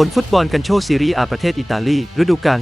ผลฟุตบอลกันโชซีรีอาประเทศอิตาลี ฤดูกาล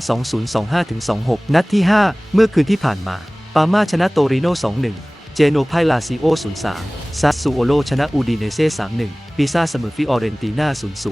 2025-26 นัดที่ 5 เมื่อคืนที่ผ่านมา ปาม่าชนะโตริโน 2-1 เจโนไพลาซิโอ 0-3 ซัสซูโอโลชนะอูดิเนเซ่ 3-1 ปิซาเสมอฟิออเรนติน่า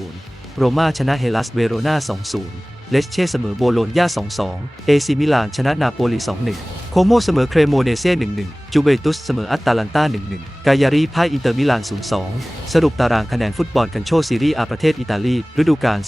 0-0 โรม่าชนะเฮลัสเวโรนา 2-0 เลสเช่เสมอโบโลญญา2-2 เอซิมิลานชนะนาโปลี 2-1 โคโมเสมอเครโมเนเซ่ 1-1 จูเวนตุสเสมออัตตาลันตา1-1 กายารีพ่ายอินเตอร์มิลาน 0-2 สรุปตารางคะแนนฟุตบอลกันโชซีรีอาประเทศอิตาลี ฤดูกาล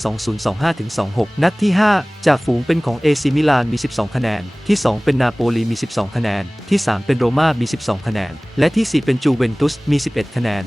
2025-26 นัดที่ 5 จากฝูงเป็นของเอซิมิลานมี 12 คะแนน ที่ 2 เป็นนาโปลีมี 12 คะแนน ที่ 3 เป็นโรม่ามี 12 คะแนน และที่ 4 เป็นจูเวนตุสมี 11 คะแนน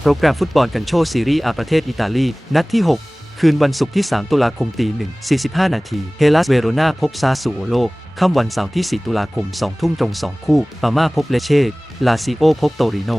โปรแกรมฟุตบอลกันโชซีรีอาประเทศอิตาลี นัดที่ 6 คืนวันศุกร์ที่ 3 ตุลาคมตี1 45 นาทีเฮลัสเวโรนาพบซาสูโอโลค่ำวันเสาร์ที่ 4 ตุลาคม 2 ทุ่มตรง 2 คู่ ปาม่าพบเลเช่ ลาซิโอพบโตริโน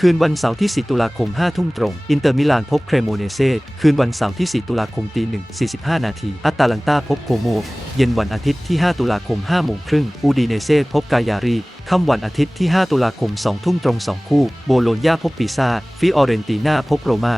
คืนวันเสาร์ที่ 4 ตุลาคม 5 ทุ่มตรง อินเตอร์มิลานพบเครโมเนเซ่ คืนวันเสาร์ที่ 4 ตุลาคมตี1 45 นาทีอัตตาลันตาพบโคโม เย็นวันอาทิตย์ที่ 5 ตุลาคม 5 โมงครึ่ง อูดีเนเซ่พบกายารีค่ำวันอาทิตย์ที่ 5 ตุลาคม 2 ทุ่มตรง 2 คู่ โบโลญญาพบปิซาฟิออเรนติน่าพบโรมา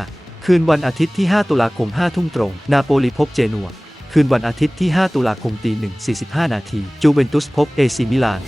คืนวันอาทิตย์ที่ 5 ตุลาคม 5 ทุ่มตรง นาโปลีพบเจนัว คืนวันอาทิตย์ที่ 5 ตุลาคมตี1 45 นาที จูเวนตุสพบเอซิมิลาน